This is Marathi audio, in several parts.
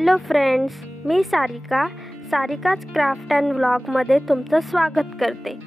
हॅलो फ्रेंड्स मी सारिका. सारिकाच क्राफ्ट अँड व्लॉगमध्ये तुमचं स्वागत करते.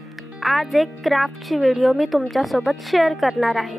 आज एक क्राफ्टची व्हिडिओ मी तुमच्यासोबत शेअर करणार आहे.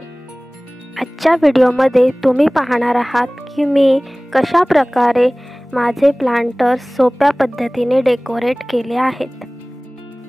आजच्या व्हिडिओमध्ये तुम्ही पाहणार आहात की मी कशा प्रकारे माझे प्लांटर्स सोप्या पद्धतीने डेकोरेट केले आहेत.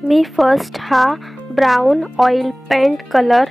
मी फर्स्ट हा ब्राऊन ऑइल पेंट कलर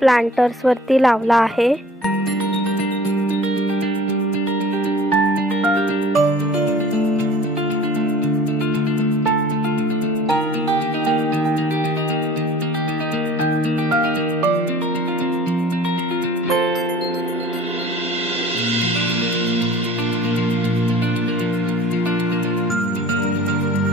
प्लांटर्सवरती लावला आहे.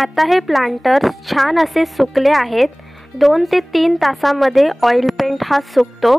आता हे प्लांटर्स छान असे सुकले आहेत. दोन ते तीन तासामध्ये ऑइल पेंट हा सुकतो.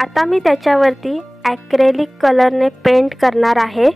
आता मी त्याच्यावरती ॲक्रेलिक कलरने पेंट करणार आहे.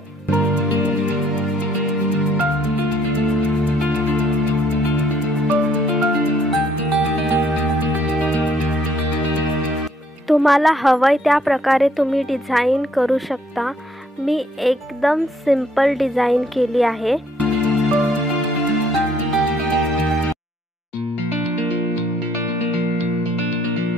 तुम्हाला हवंय त्या प्रकारे तुम्ही डिझाईन करू शकता. मी एकदम सिंपल डिझाईन केली आहे.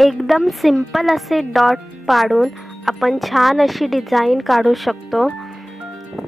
एकदम सिंपल असे डॉट पाडून आपण छान अशी डिझाईन काढू शकतो.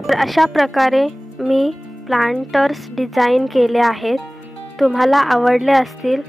तर अशा प्रकारे मी प्लांटर्स डिझाईन केले आहेत. तुम्हाला आवडले असतील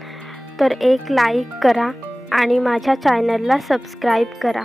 तर एक लाईक करा आणि माझ्या चॅनलला सबस्क्राईब करा.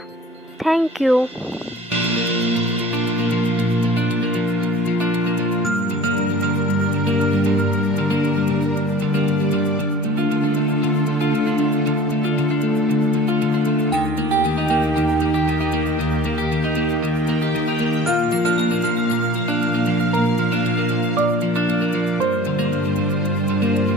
थँक्यू.